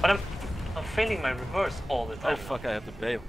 But I'm I'm failing my reverse all the oh, time. Oh fuck, I have to bail.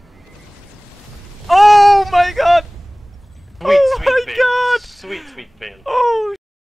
Oh my god! Sweet, oh sweet my bail. god! Sweet, sweet bail. Oh